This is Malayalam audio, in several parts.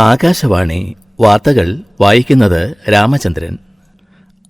ആകാശവാണി വാർത്തകൾ വായിക്കുന്നത് രാമചന്ദ്രൻ.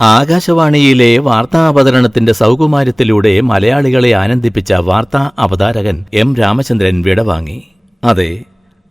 ആകാശവാണിയിലെ വാർത്താ അവതരണത്തിന്റെ സൗകുമാര്യത്തിലൂടെ മലയാളികളെ ആനന്ദിപ്പിച്ച വാർത്താ അവതാരകൻ എം രാമചന്ദ്രൻ വിടവാങ്ങി. അതെ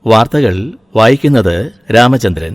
വാർത്തകൾ വായിക്കുന്നത് രാമചന്ദ്രൻ.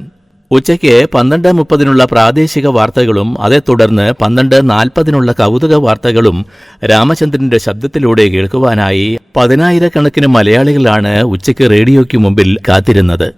ഉച്ചയ്ക്ക് പന്ത്രണ്ട് മുപ്പതിനുള്ള പ്രാദേശിക വാർത്തകളും അതേ തുടർന്ന് പന്ത്രണ്ട് നാൽപ്പതിനുള്ള കൗതുക വാർത്തകളും രാമചന്ദ്രന്റെ ശബ്ദത്തിലൂടെ കേൾക്കുവാനായി പതിനായിരക്കണക്കിന് മലയാളികളാണ് ഉച്ചയ്ക്ക് റേഡിയോയ്ക്ക് മുമ്പിൽ കാത്തിരുന്നത്.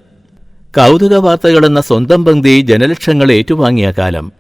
കൗതുക വാർത്തകളെന്ന സ്വന്തം പങ്ക്തി ജനലക്ഷങ്ങൾ ഏറ്റുവാങ്ങിയ കാലം.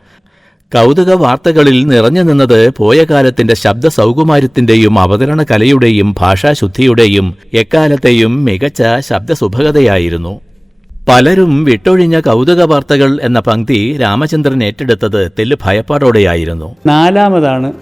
കൗതുക വാർത്തകളിൽ നിറഞ്ഞു നിന്നത് പോയ കാലത്തിന്റെ ശബ്ദ സൗകുമാര്യത്തിന്റെയും അവതരണ കലയുടെയും ഭാഷാശുദ്ധിയുടെയും എക്കാലത്തെയും മികച്ച ശബ്ദസുഭകതയായിരുന്നു. പലരും വിട്ടൊഴിഞ്ഞ കൗതുക വാർത്തകൾ എന്ന പങ്ക്തി രാമചന്ദ്രൻ ഏറ്റെടുത്തത് തെല്ല് ഭയപ്പാടോടെയായിരുന്നു. നാലാമതാണ്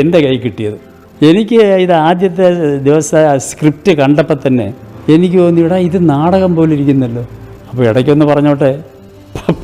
എന്റെ കൈ കിട്ടിയത്. എനിക്ക് ഇത് ആദ്യത്തെ ദിവസം സ്ക്രിപ്റ്റ് കണ്ടപ്പോൾ തന്നെ എനിക്ക് തോന്നി ഇത് നാടകം പോലെ ഇരിക്കുന്നല്ലോ. അപ്പോൾ ഇടയ്ക്കൊന്ന് പറഞ്ഞോട്ടെ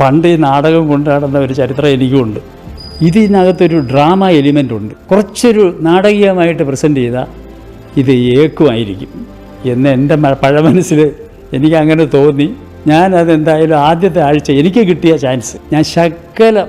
പണ്ട് ഈ നാടകം കൊണ്ടാടുന്ന ഒരു ചരിത്രം എനിക്കുമുണ്ട് ഇതിനകത്തൊരു ഡ്രാമ എലിമെന്റ് ഉണ്ട്. കുറച്ചൊരു നാടകീയമായിട്ട് പ്രസന്റ് ചെയ്താൽ ഇത് ഏക്കുമായിരിക്കും എന്ന് എന്റെ പഴമനസ്സിൽ എനിക്ക് അങ്ങനെ തോന്നി. ഞാൻ അതെന്തായാലും ആദ്യത്തെ ആഴ്ച എനിക്ക് കിട്ടിയ ചാൻസ് ഞാൻ ശകല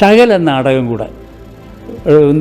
ശകല നാടകം കൂടെ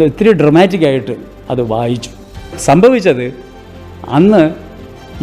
ഒത്തിരി ഡ്രമാറ്റിക്കായിട്ട് അത് വായിച്ചു. സംഭവിച്ചത് അന്ന്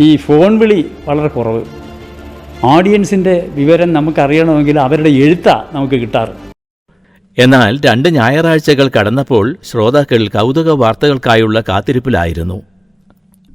ഈ ഫോൺ വിളി വളരെ കുറവ്. ഓഡിയൻസിന്റെ വിവരം നമുക്കറിയണമെങ്കിൽ അവരുടെ എഴുത്താണ് നമുക്ക് കിട്ടാറ്. എന്നാൽ രണ്ട് ഞായറാഴ്ചകൾ കടന്നപ്പോൾ ശ്രോതാക്കൾ കൗതുക വാർത്തകൾക്കായുള്ള കാത്തിരിപ്പിലായിരുന്നു.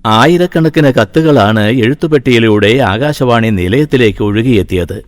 ആയിരക്കണക്കിന് കത്തുകളാണ് എഴുത്തുപെട്ടിയിലൂടെ ആകാശവാണി നിലയത്തിലേക്ക് ഒഴുകിയെത്തിയത്.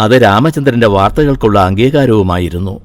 അത് രാമചന്ദ്രന്റെ വാർത്തകൾക്കുള്ള അംഗീകാരവുമായിരുന്നു.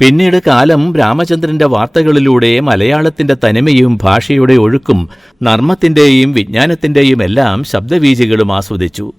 പിന്നീട് കാലം രാമചന്ദ്രന്റെ വാർത്തകളിലൂടെ മലയാളത്തിന്റെ തനിമയും ഭാഷയുടെ ഒഴുക്കും നർമ്മത്തിന്റെയും വിജ്ഞാനത്തിന്റെയും എല്ലാം ശബ്ദവീചികളും ആസ്വദിച്ചു.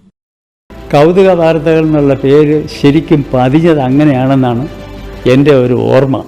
കൗതുക വാർത്തകൾ എന്നുള്ള പേര് ശരിക്കും പതിഞ്ഞത് അങ്ങനെയാണെന്നാണ് എന്റെ ഒരു ഓർമ്മ.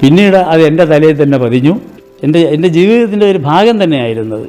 പിന്നീട് അത് എന്റെ തലയിൽ തന്നെ പതിഞ്ഞു. എന്റെ എന്റെ ജീവിതത്തിന്റെ ഒരു ഭാഗം തന്നെയായിരുന്നത്.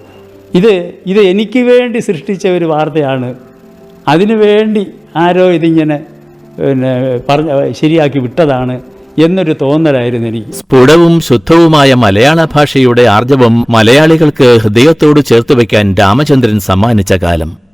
ഇത് ഇത് എനിക്ക് വേണ്ടി സൃഷ്ടിച്ച ഒരു വാർത്തയാണ്. അതിനു വേണ്ടി ആരോ ഇതിങ്ങനെ പിന്നെ പറഞ്ഞ ശരിയാക്കി വിട്ടതാണ് എന്നൊരു തോന്നലായിരുന്നു എനിക്ക്. സ്ഫുടവും ശുദ്ധവുമായ മലയാള ഭാഷയുടെ ആർജവം മലയാളികൾക്ക് ഹൃദയത്തോട് ചേർത്ത് വയ്ക്കാൻ രാമചന്ദ്രൻ സമ്മാനിച്ച കാലം.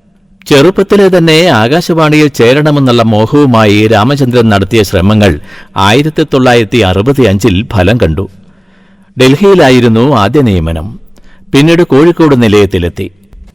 ചെറുപ്പത്തിലെ തന്നെ ആകാശവാണിയിൽ ചേരണമെന്നുള്ള മോഹവുമായി രാമചന്ദ്രൻ നടത്തിയ ശ്രമങ്ങൾ ആയിരത്തി തൊള്ളായിരത്തി അറുപത്തി അഞ്ചിൽ ഫലം കണ്ടു. ഡൽഹിയിലായിരുന്നു ആദ്യ നിയമനം. പിന്നീട് കോഴിക്കോട് നിലയത്തിലെത്തി.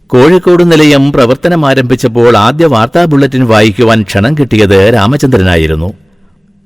കോഴിക്കോട് നിലയം പ്രവർത്തനം ആരംഭിച്ചപ്പോൾ ആദ്യ വാർത്താ ബുള്ളറ്റിൻ വായിക്കുവാൻ ക്ഷണം കിട്ടിയത് രാമചന്ദ്രനായിരുന്നു.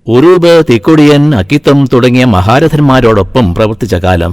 ഉറൂബ് തിക്കൊടിയൻ അക്കിത്തം തുടങ്ങിയ മഹാരഥന്മാരോടൊപ്പം പ്രവർത്തിച്ച കാലം.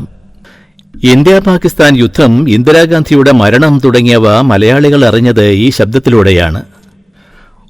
ഇന്ത്യ പാകിസ്ഥാൻ യുദ്ധം ഇന്ദിരാഗാന്ധിയുടെ മരണം തുടങ്ങിയവ മലയാളികൾ അറിഞ്ഞത് ഈ ശബ്ദത്തിലൂടെയാണ്.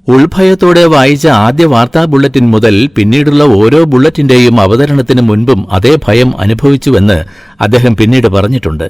ഉൾഭയത്തോടെ വായിച്ച ആദ്യ വാർത്താ ബുള്ളറ്റിൻ മുതൽ പിന്നീടുള്ള ഓരോ ബുള്ളറ്റിന്റെയും അവതരണത്തിന് മുൻപും അതേ ഭയം അനുഭവിച്ചുവെന്ന് അദ്ദേഹം പിന്നീട് പറഞ്ഞിട്ടുണ്ട്.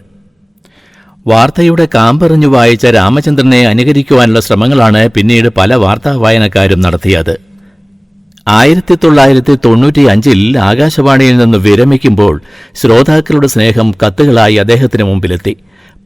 വാർത്തയുടെ കാമ്പെറിഞ്ഞു വായിച്ച രാമചന്ദ്രനെ അനുകരിക്കുവാനുള്ള ശ്രമങ്ങളാണ് പിന്നീട് പല വാർത്താ വായനക്കാരും നടത്തിയത്. ആയിരത്തി തൊള്ളായിരത്തി തൊണ്ണൂറ്റി അഞ്ചിൽ ആകാശവാണിയിൽ നിന്ന് വിരമിക്കുമ്പോൾ ശ്രോതാക്കളുടെ സ്നേഹം കത്തുകളായി അദ്ദേഹത്തിന് മുമ്പിലെത്തി.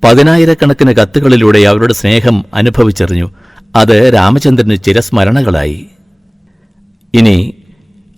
പതിനായിരക്കണക്കിന് കത്തുകളിലൂടെ അവരുടെ സ്നേഹം അനുഭവിച്ചറിഞ്ഞു. അത് രാമചന്ദ്രന് ചിരസ്മരണകളായി. ഇനി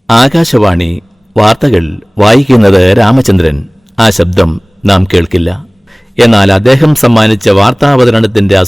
ആകാശവാണി വാർത്തകൾ വായിക്കുന്നത് രാമചന്ദ്രൻ. ആ ശബ്ദം നാം കേൾക്കില്ല. എന്നാൽ അദ്ദേഹം സമ്മാനിച്ച വാർത്താവതരണത്തിന്റെ ആ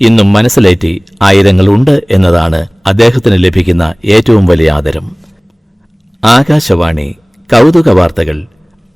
ഇന്നും മനസ്സിലേറ്റി ആയിരങ്ങളുണ്ട് എന്നതാണ് അദ്ദേഹത്തിന് ലഭിക്കുന്ന ഏറ്റവും വലിയ ആദരം. ആകാശവാണി കൗതുക വാർത്തകൾ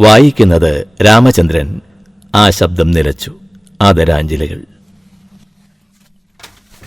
വായിക്കുന്നത് രാമചന്ദ്രൻ. ആ ശബ്ദം നിലച്ചു. ആദരാഞ്ജലികൾ.